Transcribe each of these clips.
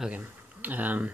Okay. Um,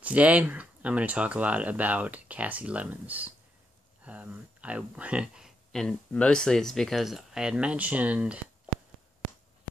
today I'm going to talk a lot about Kasi Lemmons. Um, I and mostly it's because I had mentioned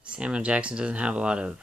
Samuel Jackson doesn't have a lot of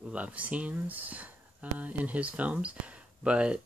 love scenes uh, in his films, but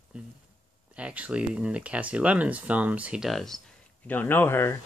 actually in the Kasi Lemmons films he does. If you don't know her,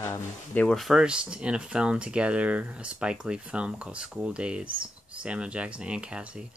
um, they were first in a film together, a Spike Lee film called School Daze. Samuel Jackson and Kasi,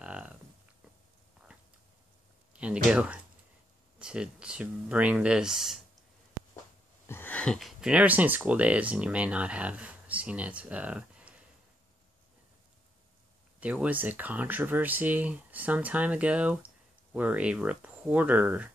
uh, and to go to to bring this. if you've never seen School Daze, and you may not have seen it, uh, there was a controversy some time ago where a reporter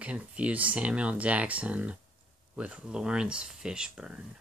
confused Samuel Jackson with Laurence Fishburne.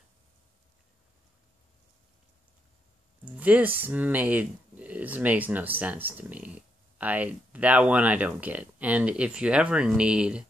This made this makes no sense to me. I that one I don't get. And if you ever need,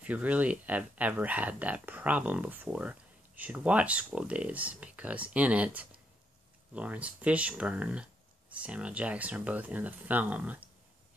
if you really have ever had that problem before, you should watch School Daze because in it, Laurence Fishburne, Samuel Jackson are both in the film,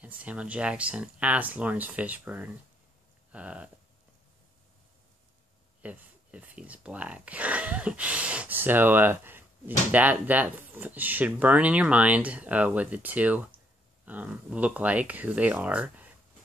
and Samuel Jackson asked Laurence Fishburne uh, if if he's black. so uh, that that should burn in your mind uh, what the two um, look like, who they are.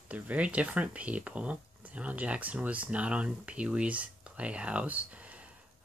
They're very different people. Samuel Jackson was not on Pee Wee's Playhouse.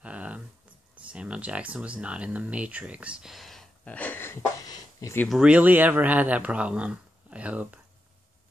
Um, Samuel Jackson was not in The Matrix. Uh, if you've really ever had that problem, I hope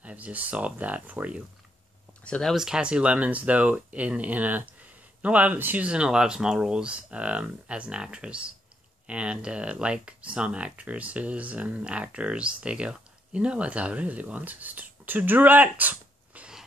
I've just solved that for you. So that was Kasi Lemmons, though in in a in a lot of she was in a lot of small roles um, as an actress, and uh, like some actresses and actors, they go, you know what I really want is to, to direct,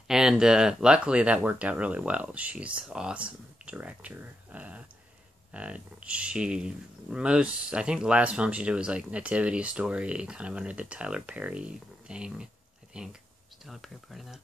and uh, luckily that worked out really well. She's awesome director. Uh, uh, she most I think the last film she did was like Nativity Story, kind of under the Tyler Perry thing. I think was Tyler Perry part of that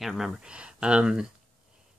can't remember. Um,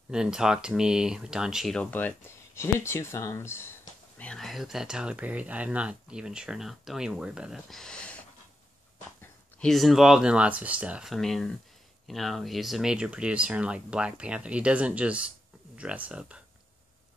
then Talk to Me with Don Cheadle, but she did two films. Man, I hope that Tyler Perry. I'm not even sure now. Don't even worry about that. He's involved in lots of stuff. I mean, you know, he's a major producer in like Black Panther. He doesn't just dress up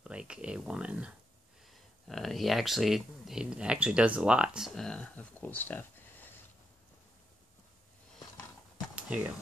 like a woman. Uh, he actually he actually does a lot uh, of cool stuff. Here you go.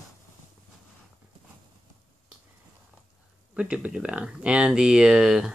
And the uh,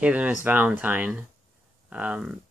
Miss Valentine um,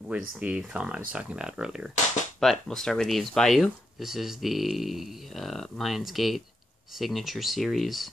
was the film I was talking about earlier. But we'll start with Eve's Bayou. This is the uh, Lionsgate signature series,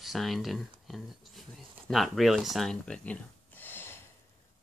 signed and, and not really signed, but you know.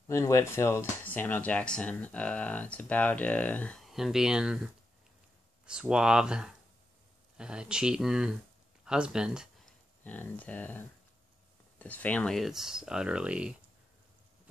Lynn Whitfield, Samuel Jackson. Uh, it's about uh, him being suave, uh, cheating husband, and uh, this family is utterly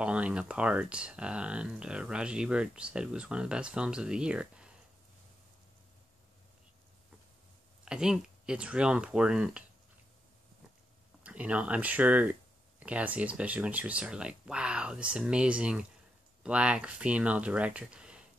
falling apart. Uh, and uh, Roger Ebert said it was one of the best films of the year. I think it's real important. You know, I'm sure Kasi, especially when she was sort of like, wow, this amazing black female director.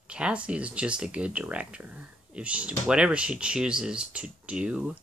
Kasi is just a good director. If she, whatever she chooses to do,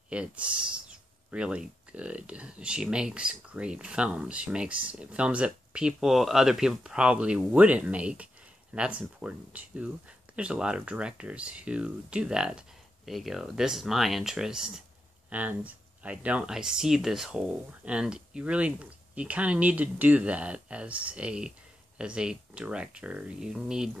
it's really good. She makes great films. She makes films that people, other people probably wouldn't make, and that's important too. There's a lot of directors who do that. They go, "This is my interest, and I don't. I see this hole." And you really, you kind of need to do that as a as a director. You need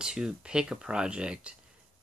to pick a project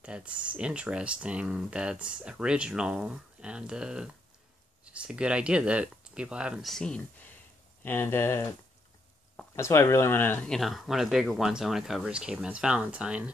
that's interesting, that's original, and uh, just a good idea that people haven't seen. And uh, that's why I really want to, you know, one of the bigger ones I want to cover is Caveman's Valentine.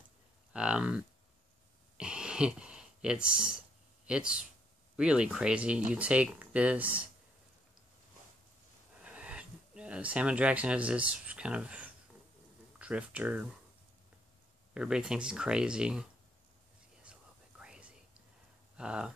Um, it's it's really crazy. You take this. Uh, Samuel Jackson is this kind of drifter. Everybody thinks he's crazy. He is a little bit crazy. Uh,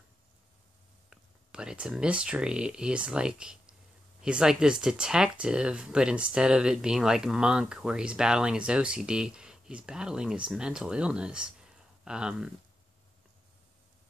but it's a mystery. He's like he's like this detective, but instead of it being like Monk where he's battling his OCD, he's battling his mental illness. Um,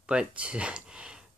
but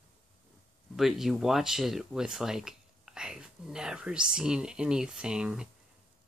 but you watch it with like I've never seen anything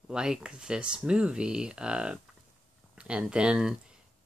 like this movie. Uh, and then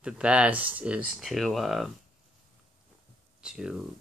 the best is to uh, to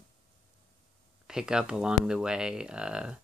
pick up along the way uh,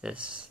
this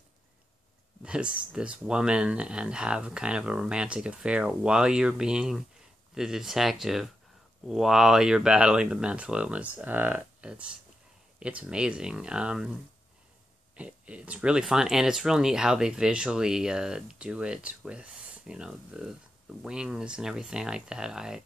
this this woman and have kind of a romantic affair while you're being the detective while you're battling the mental illness. Uh, it's it's amazing. Um, it, it's really fun, and it's real neat how they visually uh, do it with you know the, the wings and everything like that. I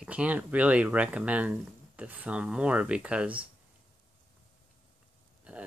I can't really recommend the film more because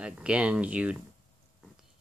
again you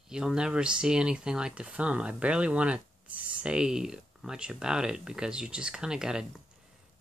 you'll never see anything like the film. I barely want to say much about it because you just kind of got to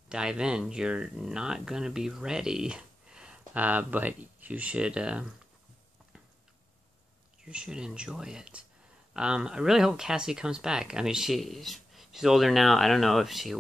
dive in. You're not going to be ready, uh, but you should uh, you should enjoy it. Um, I really hope Kasi comes back. I mean, she she's older now. I don't know if she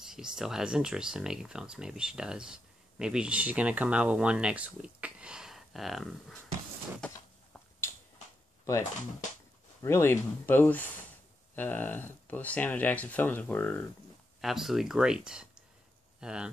she still has interest in making films. Maybe she does. Maybe she's gonna come out with one next week. Um, but really, both uh, both Samuel Jackson films were absolutely great. Uh,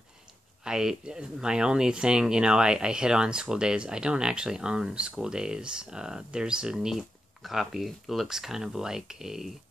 I my only thing, you know, I, I hit on School Daze. I don't actually own School Daze. Uh, there's a neat copy. It looks kind of like a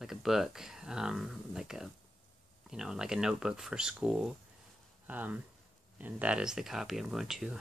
like a book, um, like a you know, like a notebook for school. Um, and that is the copy I'm going to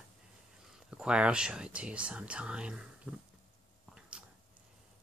acquire. I'll show it to you sometime.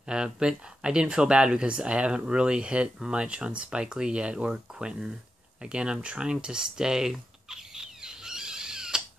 Uh, but I didn't feel bad because I haven't really hit much on Spike Lee yet or Quentin. Again, I'm trying to stay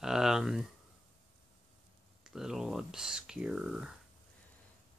um, little obscure.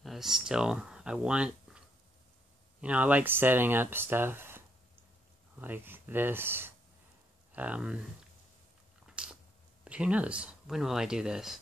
Uh, still, I want, you know, I like setting up stuff like this. Um, but who knows? When will I do this?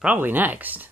Probably next.